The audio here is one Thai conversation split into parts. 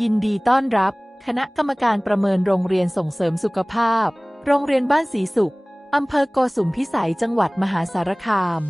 ยินดีต้อนรับ คณะกรรมการประเมินโรงเรียนส่งเสริมสุขภาพ โรงเรียนบ้านศรีสุข อำเภอโกสุมพิสัย จังหวัดมหาสารคาม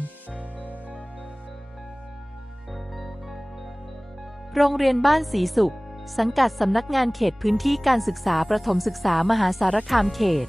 โรงเรียนบ้านศรีสุข สังกัดสำนักงานเขตพื้นที่การศึกษาประถมศึกษามหาสารคามเขต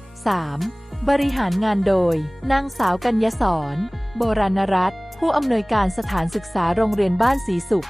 3. บริหารงานโดย นางสาวกัญญสอน โบราณรัตน์ผู้อำนวยการสถานศึกษาโรงเรียนบ้านศรีสุข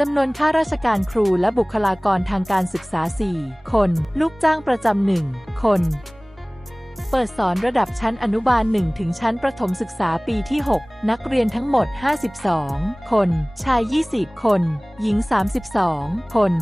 จำนวนข้าราชการครูและบุคลากรทางการศึกษา 4 คน ลูกจ้างประจำหนึ่งคน เปิดสอนระดับชั้นอนุบาล 1 ถึงชั้นประถมศึกษาปีที่ 6 นักเรียนทั้งหมด 52 คน ชาย 20 คน หญิง 32 คน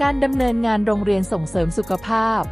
การดำเนินงานโรงเรียนส่งเสริมสุขภาพ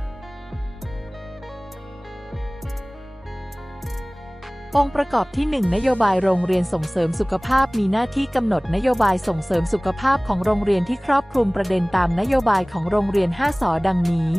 องค์ประกอบที่ 1 นโยบายโรงเรียนส่งเสริมสุขภาพมีหน้าที่กำหนดนโยบายส่งเสริมสุขภาพของโรงเรียนที่ครอบคลุมประเด็นตามนโยบายของโรงเรียน 5สอดังนี้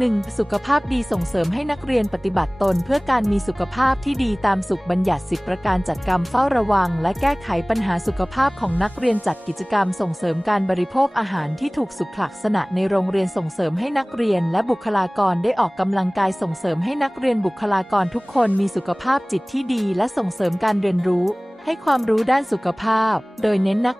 1. สุขภาพดีส่งเสริมให้นักเรียนปฏิบัติตน เพื่อการมีสุขภาพที่ดีตามสุขบัญญัติ 10 ประการจัดกรรมเฝ้าระวัง และแก้ไขปัญหาสุขภาพของนักเรียนจัดกิจกรรม ส่งเสริมการบริโภคอาหารที่ถูกสุขลักษณะในโรงเรียนส่งเสริมให้นักเรียน และบุคลากรได้ออกกำลังกายส่งเสริมให้นักเรียนบุคลากรทุกคนมีสุขภาพจิตที่ดี และส่งเสริมการเรียนรู้ ให้ความรู้ด้านสุขภาพ โดยเน้นนัก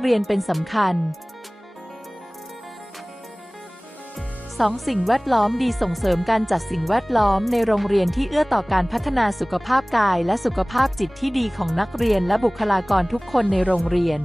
เรียนเป็นสำคัญ 2. สิ่งแวดล้อมดีส่งเสริมการจัดสิ่งแวดล้อมในโรงเรียนที่เอื้อต่อการพัฒนาสุขภาพกายและสุขภาพจิตที่ดีของนักเรียนและบุคลากรทุกคนในโรงเรียน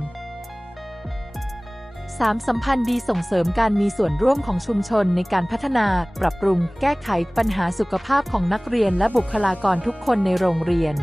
3. สัมพันธ์ดีส่งเสริมการมีส่วนร่วมของชุมชนในการพัฒนา ปรับปรุง แก้ไขปัญหาสุขภาพของนักเรียนและบุคลากรทุกคนในโรงเรียน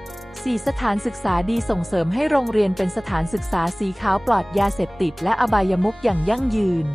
4. สถานศึกษาดีส่งเสริมให้โรงเรียนเป็นสถานศึกษาสีขาวปลอดยาเสพติด และอบายมุขอย่างยั่งยืน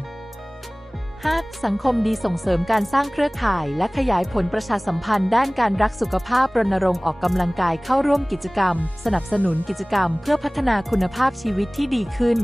5. สังคมดีส่งเสริมการสร้างเครือข่าย และขยายผลประชาสัมพันธ์ด้านการรักสุขภาพรณรงค์ออกกำลังกายเข้าร่วมกิจกรรม สนับสนุนกิจกรรม เพื่อพัฒนาคุณภาพชีวิตที่ดีขึ้น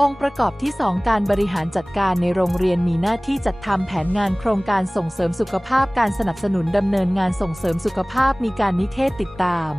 องค์ประกอบที่ 2 การบริหารจัดการในโรงเรียนมีหน้าที่จัดทำแผนงานโครงการส่งเสริมสุขภาพการสนับสนุนดำเนินงานส่งเสริมสุขภาพมีการนิเทศติดตาม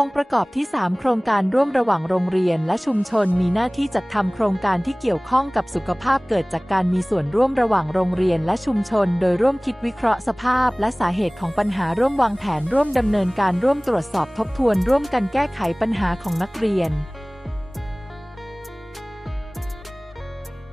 องค์ประกอบที่ 3 โครงการร่วมระหว่างโรงเรียนและชุมชนมีหน้าที่จัดทำโครงการที่เกี่ยวข้องกับสุขภาพเกิดจากการมีส่วนร่วมระหว่างโรงเรียนและชุมชน โดยร่วมคิดวิเคราะห์สภาพ และสาเหตุของปัญหาร่วมวางแผนร่วมดำเนินการร่วมตรวจสอบทบทวนร่วมกันแก้ไขปัญหาของนักเรียน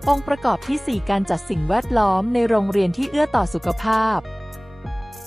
องค์ประกอบที่ 4 การจัดสิ่งแวดล้อมในโรงเรียนที่เอื้อต่อสุขภาพ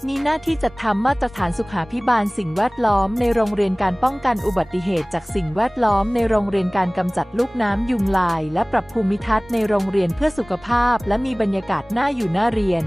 มีหน้าที่จัดทำมาตรฐานสุขาพิบาลสิ่งแวดล้อมในโรงเรียนการป้องกันอุบัติเหตุจากสิ่งแวดล้อมในโรงเรียนการกำจัดลูกน้ำยุงลาย และปรับภูมิทัศน์ในโรงเรียนเพื่อสุขภาพ และมีบรรยากาศน่าอยู่น่าเรียน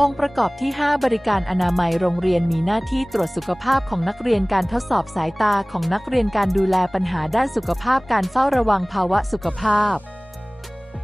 องค์ประกอบที่ 5 บริการอนามัยโรงเรียนมีหน้าที่ตรวจสุขภาพของนักเรียนการทดสอบสายตาของนักเรียนการดูแลปัญหาด้านสุขภาพการเฝ้าระวังภาวะสุขภาพ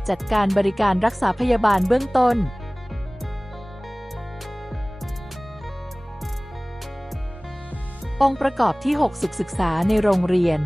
จัดการบริการรักษาพยาบาลเบื้องต้น องค์ประกอบที่ 6 สุขศึกษาในโรงเรียน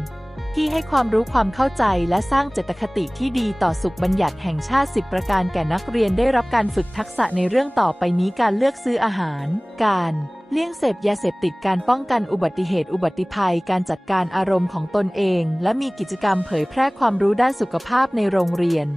ที่ให้ความรู้ความเข้าใจและสร้างเจตคติที่ดีต่อสุขบัญญัติแห่งชาติ 10 ประการแก่นักเรียนได้รับการฝึกทักษะในเรื่องต่อไปนี้การเลือกซื้ออาหาร การเลี่ยงเสพยาเสพติดการป้องกันอุบัติเหตุอุบัติภัยการจัดการอารมณ์ของตนเอง และมีกิจกรรมเผยแพร่ความรู้ด้านสุขภาพในโรงเรียน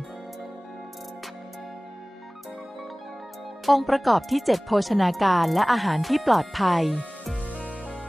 องค์ประกอบที่ 7 โภชนาการและอาหารที่ปลอดภัย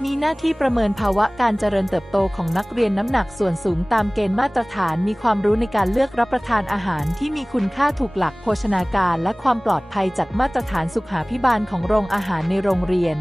มีหน้าที่ประเมินภาวะการเจริญเติบโตของนักเรียนน้ำหนักส่วนสูงตามเกณฑ์มาตรฐาน มีความรู้ในการเลือกรับประทานอาหารที่มีคุณค่าถูกหลักโภชนาการ และความปลอดภัยจากมาตรฐานสุขาพิบาลของโรงอาหารในโรงเรียน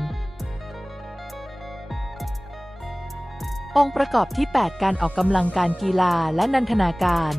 องค์ประกอบที่ 8 การออกกำลังการกีฬาและนันทนาการ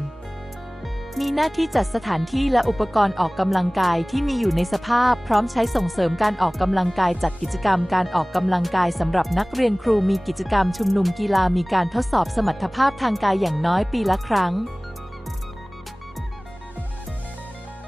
มีหน้าที่จัดสถานที่และอุปกรณ์ออกกำลังกายที่มีอยู่ในสภาพ พร้อมใช้ส่งเสริมการออกกำลังกายจัดกิจกรรมการออกกำลังกายสำหรับนักเรียนครูมีกิจกรรมชุมนุมกีฬามีการทดสอบสมรรถภาพทางกายอย่างน้อยปีละครั้ง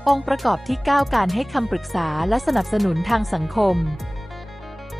องค์ประกอบที่ 9 การให้คำปรึกษาและสนับสนุนทางสังคม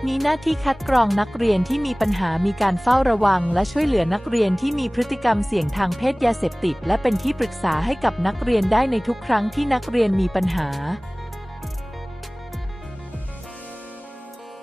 มีหน้าที่คัดกรองนักเรียนที่มีปัญหามีการเฝ้าระวัง และช่วยเหลือนักเรียนที่มีพฤติกรรมเสี่ยงทางเพศยาเสพติด และเป็นที่ปรึกษาให้กับนักเรียนได้ในทุกครั้งที่นักเรียนมีปัญหา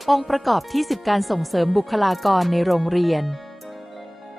องค์ประกอบที่ 10 การส่งเสริมบุคลากรในโรงเรียน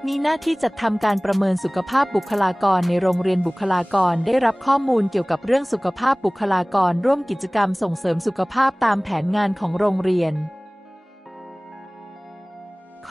มีหน้าที่จัดทำการประเมินสุขภาพบุคลากรในโรงเรียนบุคลากรได้รับข้อมูลเกี่ยวกับเรื่องสุขภาพบุคลากร ร่วมกิจกรรมส่งเสริมสุขภาพตามแผนงานของโรงเรียน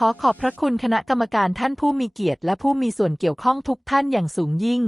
ขอขอบพระคุณคณะกรรมการท่านผู้มีเกียรติและผู้มีส่วนเกี่ยวข้องทุกท่านอย่างสูงยิ่ง